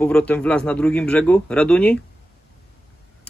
powrotem w las na drugim brzegu Raduni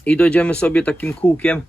i dojdziemy sobie takim kółkiem,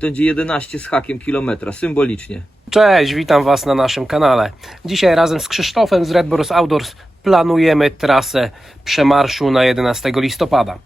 to będzie 11 z hakiem kilometra, symbolicznie. Cześć, witam Was na naszym kanale. Dzisiaj razem z Krzysztofem z Red Boros Outdoors planujemy trasę przemarszu na 11 listopada.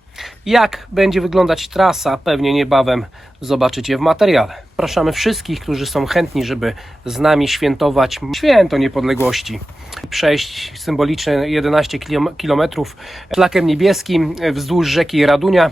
Jak będzie wyglądać trasa, pewnie niebawem zobaczycie w materiale. Zapraszamy wszystkich, którzy są chętni, żeby z nami świętować święto niepodległości. Przejść symboliczne 11 km szlakiem niebieskim wzdłuż rzeki Radunia.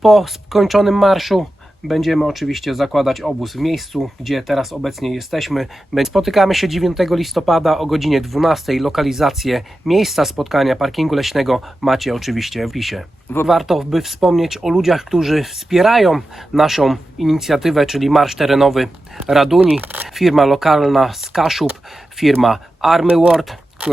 Po skończonym marszu będziemy oczywiście zakładać obóz w miejscu, gdzie teraz obecnie jesteśmy. Spotykamy się 9 listopada o godzinie 12. Lokalizację miejsca spotkania parkingu leśnego macie oczywiście w opisie. Warto by wspomnieć o ludziach, którzy wspierają naszą inicjatywę, czyli Marsz Terenowy Raduni, firma lokalna z Kaszub, firma Army World,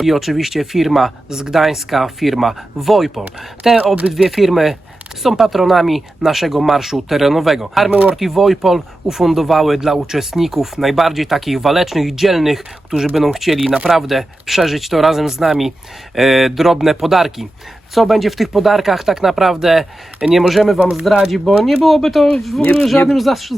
i oczywiście firma z Gdańska, firma Wojpol. Te obydwie firmy są patronami naszego marszu terenowego. Army World i Wojpol ufundowały dla uczestników, najbardziej takich walecznych, dzielnych, którzy będą chcieli naprawdę przeżyć to razem z nami, e, drobne podarki. Co będzie w tych podarkach tak naprawdę nie możemy Wam zdradzić, bo nie byłoby to w ogóle Nie- nie- żadnym zas-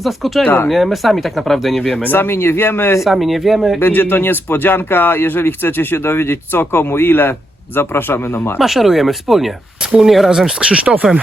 zaskoczeniem, Tak. nie? My sami tak naprawdę nie wiemy. nie? Sami nie wiemy, sami nie wiemy. będzie i to niespodzianka, jeżeli chcecie się dowiedzieć co, komu, ile, zapraszamy na marsz. Maszerujemy wspólnie. Wspólnie razem z Krzysztofem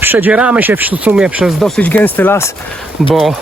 przedzieramy się w sumie przez dosyć gęsty las, bo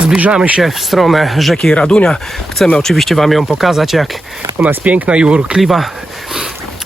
zbliżamy się w stronę rzeki Radunia. Chcemy oczywiście Wam ją pokazać, jak ona jest piękna i urokliwa.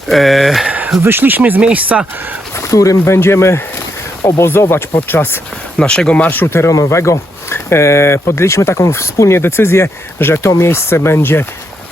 E, wyszliśmy z miejsca, w którym będziemy obozować podczas naszego marszu terenowego. E, podjęliśmy taką wspólnie decyzję, że to miejsce będzie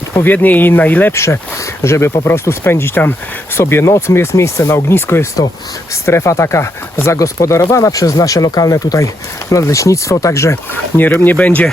odpowiednie i najlepsze, żeby po prostu spędzić tam sobie noc. Jest miejsce na ognisko, jest to strefa taka zagospodarowana przez nasze lokalne tutaj nadleśnictwo, także nie, nie będzie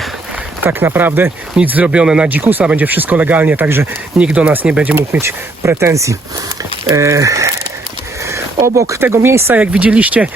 tak naprawdę nic zrobione na dzikusa, będzie wszystko legalnie, także nikt do nas nie będzie mógł mieć pretensji. E, obok tego miejsca, jak widzieliście,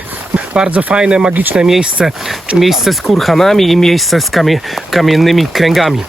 bardzo fajne, magiczne miejsce, czy miejsce z kurhanami i miejsce z kamie, kamiennymi kręgami.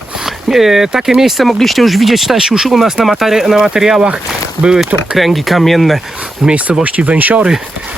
E, takie miejsce mogliście już widzieć też już u nas na, materi- na materiałach. Były to kręgi kamienne w miejscowości Węsiory.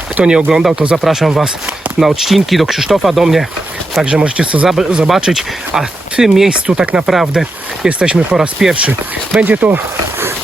Kto nie oglądał, to zapraszam Was na odcinki do Krzysztofa, do mnie. Także możecie to zobaczyć. A w tym miejscu tak naprawdę jesteśmy po raz pierwszy. Będzie to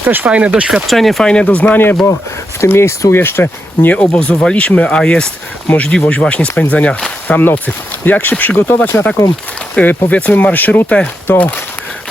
też fajne doświadczenie, fajne doznanie, bo w tym miejscu jeszcze nie obozowaliśmy, a jest możliwość właśnie spędzenia tam nocy. Jak się przygotować na taką y, powiedzmy marszrutę, to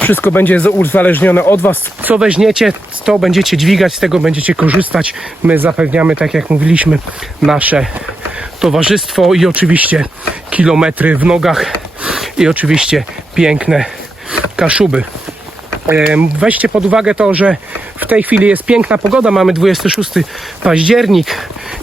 wszystko będzie uzależnione od Was. Co weźmiecie, to będziecie dźwigać, z tego będziecie korzystać. My zapewniamy, tak jak mówiliśmy, nasze towarzystwo i oczywiście kilometry w nogach i oczywiście piękne kaszuby. Weźcie pod uwagę to, że w tej chwili jest piękna pogoda. Mamy 26 październik.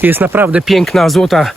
Jest naprawdę piękna, złota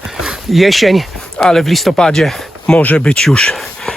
jesień, ale w listopadzie może być już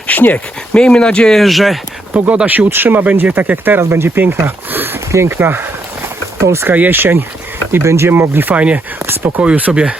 śnieg. Miejmy nadzieję, że pogoda się utrzyma. Będzie tak jak teraz, będzie piękna, piękna polska jesień i będziemy mogli fajnie w spokoju sobie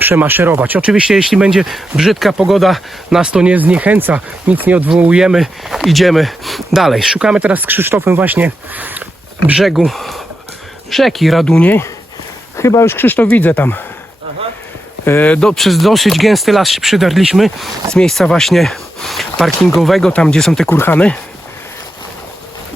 przemaszerować. Oczywiście, jeśli będzie brzydka pogoda, nas to nie zniechęca, nic nie odwołujemy, idziemy dalej. Szukamy teraz z Krzysztofem właśnie brzegu rzeki Radunie. Chyba już Krzysztof widzę tam. E, Do, przez dosyć gęsty las się przydarliśmy z miejsca właśnie parkingowego, tam gdzie są te kurhany,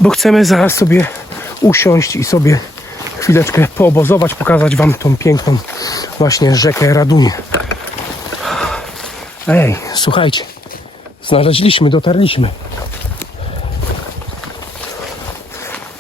bo chcemy zaraz sobie usiąść i sobie chwileczkę poobozować, pokazać Wam tą piękną właśnie rzekę Radunię. Ej, słuchajcie, znaleźliśmy, dotarliśmy.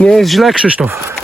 Nie jest źle, Krzysztof.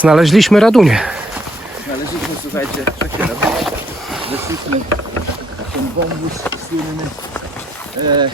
Znaleźliśmy Radunię. Znaleźliśmy, słuchajcie, rzekę Radunię, zeszliśmy ten wąwóz słynny, e,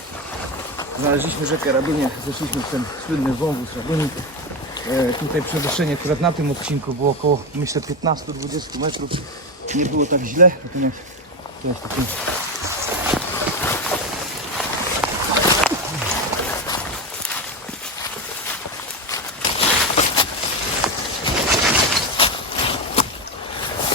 znaleźliśmy rzekę Radunię, zeszliśmy w ten słynny wąwóz Raduni. E, tutaj przewyższenie akurat na tym odcinku było około, myślę, 15-20 metrów. Nie było tak źle, natomiast to jest taki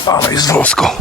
Ale jest wąsko.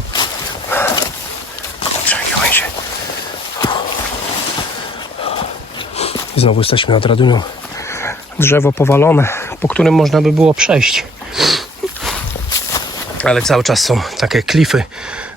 Znowu jesteśmy nad Radunią. Drzewo powalone, po którym można by było przejść. ale cały czas są takie klify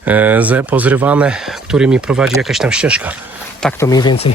e, pozrywane, którymi prowadzi jakaś tam ścieżka. Tak to mniej więcej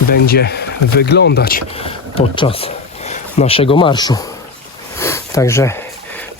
będzie wyglądać podczas naszego marszu. Także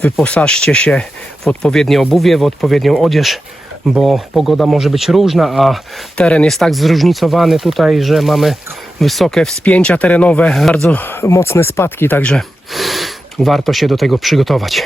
wyposażcie się w odpowiednie obuwie, w odpowiednią odzież, bo pogoda może być różna, a teren jest tak zróżnicowany tutaj, że mamy wysokie wspięcia terenowe, bardzo mocne spadki, także warto się do tego przygotować.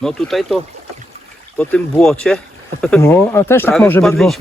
No tutaj to po tym błocie No, a też tak może być, bo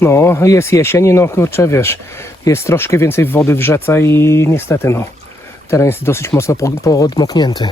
no, jest jesień, no kurczę, wiesz, jest troszkę więcej wody w rzece i niestety, no, teren jest dosyć mocno po- podmoknięty.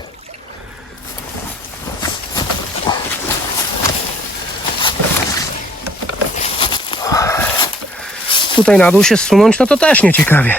Tutaj na dół się zsunąć, no to też nie ciekawie.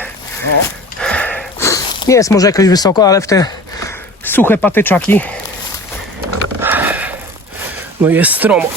Nie jest może jakoś wysoko, ale w te suche patyczaki no jest stromo.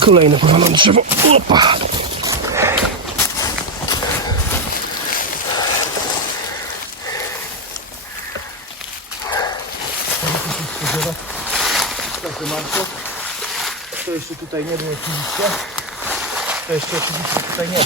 Kolejne powalone drzewo. Opa! Proszę Marko. To jeszcze tutaj nie było oczywiście. To jeszcze oczywiście tutaj nie było.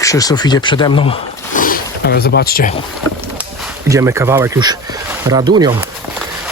Krzysztof idzie przede mną, ale zobaczcie, idziemy kawałek już Radunią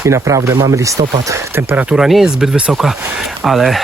i naprawdę mamy listopad. Temperatura nie jest zbyt wysoka, ale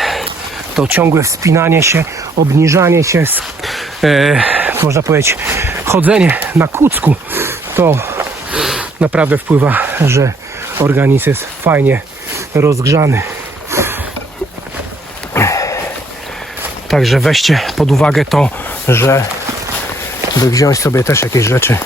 to ciągłe wspinanie się, obniżanie się, e, można powiedzieć, chodzenie na kucku, to naprawdę wpływa, że organizm jest fajnie rozgrzany. Także weźcie pod uwagę to, że by wziąć sobie też jakieś rzeczy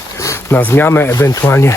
na zmianę, ewentualnie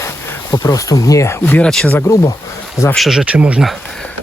po prostu nie ubierać się za grubo. Zawsze rzeczy można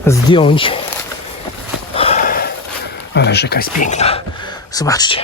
zdjąć. Ale rzeka jest piękna. Zobaczcie.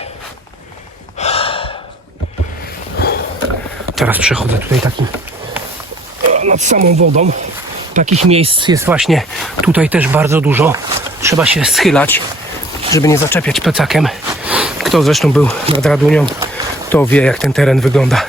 Teraz przechodzę tutaj takim nad samą wodą. Takich miejsc jest właśnie tutaj też bardzo dużo. Trzeba się schylać, żeby nie zaczepiać plecakiem. Kto zresztą był nad Radunią, to wie jak ten teren wygląda.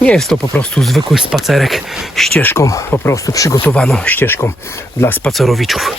Nie jest to po prostu zwykły spacerek ścieżką, po prostu przygotowaną ścieżką dla spacerowiczów.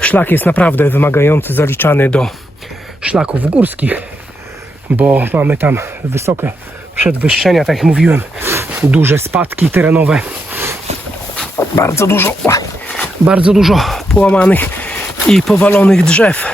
Szlak jest naprawdę wymagający, zaliczany do szlaków górskich, bo mamy tam wysokie przedwyższenia, tak jak mówiłem, duże spadki terenowe, bardzo dużo, bardzo dużo połamanych i powalonych drzew.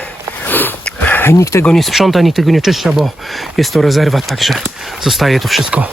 Nikt tego nie sprząta, nikt tego nie czyszcza, bo jest to rezerwat, także zostaje to wszystko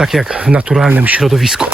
tak jak w naturalnym środowisku.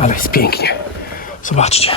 Ale jest pięknie. Zobaczcie.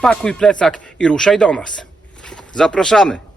Pakuj plecak i ruszaj do nas. Zapraszamy.